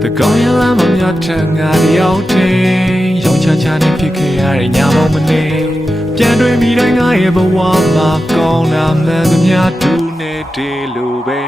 များထံငါတယောက်တည်းရောင်ချချနဲ့ဖြစ်ခဲ့ရတဲ့ညမောင်မနေပြန်တွေ့မိတိုင်းငါရဲ့ဘဝမှာကောင်းတာမှန်သမျှတူနေတယ်လို့ပဲ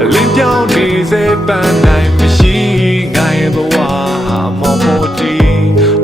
အလင်းပြောင်းနေစေပန်းနိုင်မရှိငါရဲ့ဘဝဟာမော်မော်တီ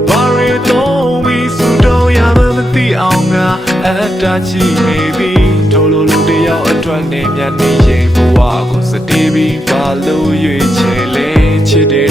ဘာရီတော့မီစုတော့ရမမသိအောင်ငါအတားချီနေပြီထိုလိုလူတယောက်အတွက်နေမြတ်နေရင်ဘဝကိုစတေးပြီးပါလို့ရွေးချယ်လေ ချစ်တယ်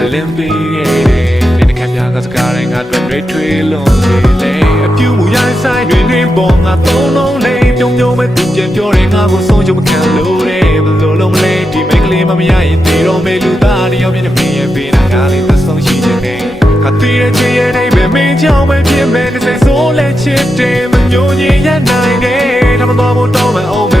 အလင်းပေးခဲ့တယ်နေတခါများကစကားတိုင်းငါတွေ့တွေ့ထွေးလွန်စေလေအပြူမူရိုင်းဆိုင်တွင်တွင်ပေါ်ငါသုံးလုံးလေးပြုံးပြုံးမဲ့သူပြန်ပြောတယ်ငါကိုဆုံးချုံမခံလို့တယ်ဘယ်လိုလုံးမလဲဒီမိတ်ကလေးမမရရင်ဒီတော့မေလူသားတယောက်မြင်နေမင်းရဲ့ပေးတာငါလေးသက်ဆုံးရှိနေတယ်ခါတီးတဲ့ချင်ရဲ့နေပဲမင်းကြောင့်ပဲဖြစ်မဲ့ဒီစိတ်ဆိုးလဲချစ်တယ်မညိုညင်ရနိုင်တယ်ဒါမှတော့မတော်မအောင်ပဲ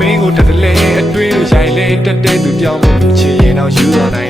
မင်းကိုတက်တလဲအတွေ့လို့ရိုင်လဲတက်တဲ့သူပြောင်းမှုချင်ရင်တော့ယူသွားနိုင်တယ်ငါ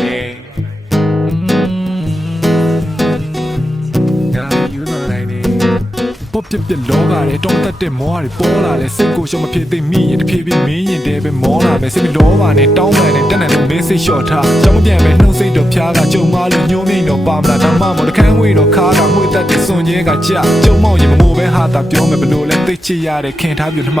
ပေါပြပြလောကရဲတောင်းတတ်တဲ့မောတွေပေါ်လာလဲစိတ်ကိုရှောင်မဖြစ်သိမိရင်တဖြည်းဖြည်းမင်းရင်တဲပဲမောလာပဲစိတ်မလောပါနဲ့တောင်းပန်နဲ့တက်နိုင်လို့မင်းစိတ်လျှော့ထားရှောင်မပြန်ပဲနှုတ်စိတ်တော့ဖျားကကြုံမလို့ညှိုးမိန်တော့ပါမလားဒါမှမဟုတ်တခန်းဝေးတော့ခါကမှွေတတ်တဲ့စွန်ရဲကကြကြုံမောက်ရင်မမိုးပဲဟာတာပြောမယ်ဘလို့လဲသိချရတဲ့ခင်ထားပြထမ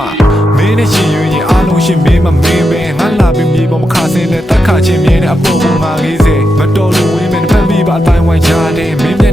မင်းနဲ့ရှင်ရွရင်အားလုံးရှင်မင်းမမင်းပဲငါလာပြီးမြေပေါ်မခါစင်းလဲတက်ခါချင်းမြဲတဲ့အပေါ်ပေါ်မှာလေးစေမတော်လို့ဝင်းမယ်တစ်ဖက်ပြီးပါအတိုင်းဝိုင်းကြတယ်မင်းမျက်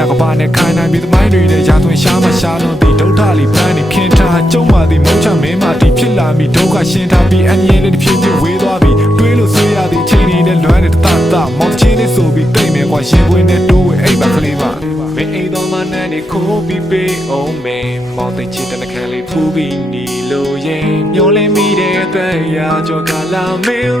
နှာကပါနဲ့ခိုင်းနိုင်ပြီးသမိုင်းတွေနဲ့ရာသွင်းရှားမရှားလို့ဒီဒုဋ္ဌလီပန်းနေခင်ထားကျုံမာသည်မုံချမင်းမဒီဖြစ်လာပြီးဒုက္ခရှင်းထားပြီးအငြင်းလေးတစ်ဖြည်းဖြည်းဝေးသွားပြီးတွေးလို့ဆွေးရသည်ချင်းနေတဲ့လွမ်းတဲ့တတမောင်ချင်းလေးဆိုပြီးတိတ်မယ်ကွာရှင်ခွင်းနဲ့တိုးဝဲအိတ် ပါကလေးပါမင်းအိမ်တော်မနဲ့နေခိုးပြီးပေးအောင်မင်းမောင်သိချစ်တဲ့နှခမ်းလေးဖူးပြီးနီလို့ရင်မျောလင်းမိတဲ့အသက်ရာကြောကလာမင်း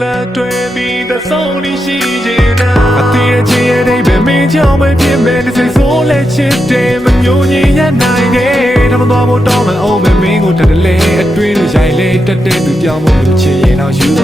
လာတွေ့ပြီးသဆုံးနေရှိနေတာအသေးရဲ့ချစ်ရဲ့အိမ်ပဲမင်းကြောင့်ပဲဖြစ်မဲ့ဒီစိတ်ဆိုးလဲချစ်တယ်မညိုညင်ရနိုင်တယ်ဒါမှတော့မတော်မအောင်ပဲမင်းကိုတက်တလဲအတွေ့လို့ရိုင်လဲတက်တဲ့သူပြောင်းမှုလူချင်ရင်တော့ယူသွားနိုင်တယ်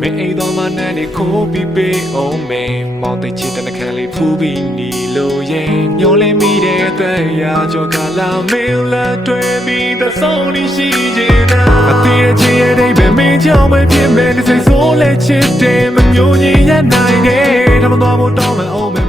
မင်းအိမ်တော်မနဲ့နေခိုးပြီးပေးအောင်မင်းမောင်သိချစ်တဲ့နှခမ်းလေးဖူးပြီးနီလို့ရင်ညှိုးလင်းမိတဲ့အသက်ရာကြောကလာမင်းလာတွေ့ပြီးသဆုံးနေရှိနေတာအသေးရဲ့ချစ်ရဲ့အိမ်ပဲမင်းကြောင့်ပဲဖြစ်မဲ့ဒီစိတ်ဆိုးလဲချစ်တယ်မညိုညင်ရနိုင်တယ်ဒါမှတော့မတော်မအောင်